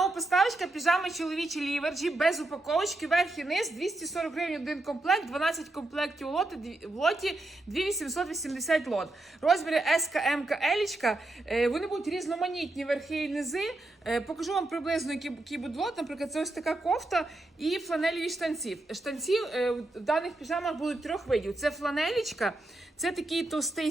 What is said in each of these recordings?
Нова поставочка, піжами чоловічі ліверджі, без упаковочки, верх і низ, 240 гривень один комплект, 12 комплектів у лоті, в лоті 2880 лот. Розміри СК, МК, Елічка, е, вони будуть різноманітні верхи і низи. Е, Покажу вам приблизно, який, який лот. Наприклад, це ось така кофта і фланелеві штанці. Штанці е, в даних піжамах будуть трьох видів. Це фланелічка, це такий товстий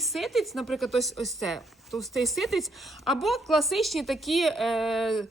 ситець, наприклад, ось, ось це товстий ситець, або класичні такі. Е,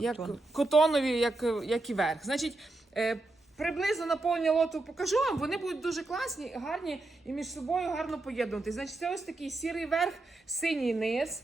як Котон. котонові, як, як і верх. Значить, е, приблизно наповнення лоту покажу вам. Вони будуть дуже класні, гарні і між собою гарно поєднувати. Значить, це ось такий сірий верх, синій низ,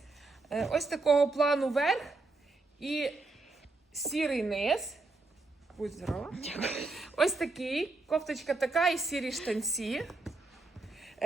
е, ось такого плану верх і сірий низ. Будь здорова. Ось такий. Кофточка така і сірі штанці.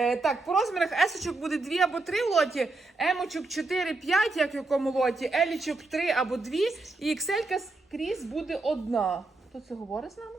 Е, так, по розмірах есочок буде 2 або 3 в лоті, емочок 4-5, як в якому лоті, елічок 3 або 2, і ікселька скрізь буде одна. Хто це говорить з нами?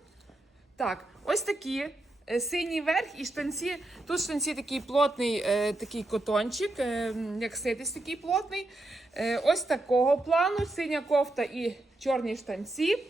Так, ось такі. е, Синій верх і штанці. Тут штанці такий плотний е, такий котончик, е, як ситись такий плотний. Е, ось такого плану. Синя кофта і чорні штанці.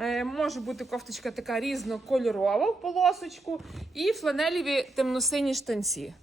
Е, може бути кофточка така різнокольорова в полосочку. І фланелеві темно-сині штанці.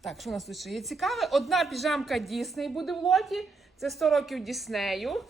Так, що у нас тут ще є цікаве? Одна піжамка Дісней буде в лоті. Це 100 років Діснею.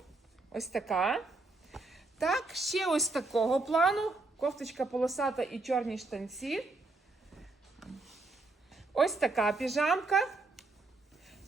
Ось така. Так, ще ось такого плану. Кофточка полосата і чорні штанці. Ось така піжамка.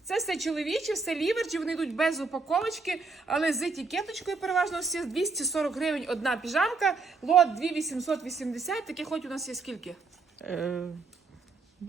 Це все чоловічі, все ліверджі, вони йдуть без упаковочки, але з етикеточкою переважно всі 240 гривень одна піжамка, лот 2880. Таких лотів у нас є скільки? Е,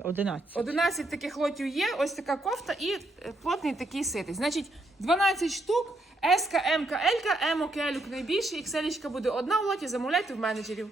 11. 11 таких лотів є, ось така кофта і е, плотний такий ситий. Значить, 12 штук, СК, МК, ЛК, МОК, Елюк найбільший, XL буде одна в лоті, замовляйте в менеджерів.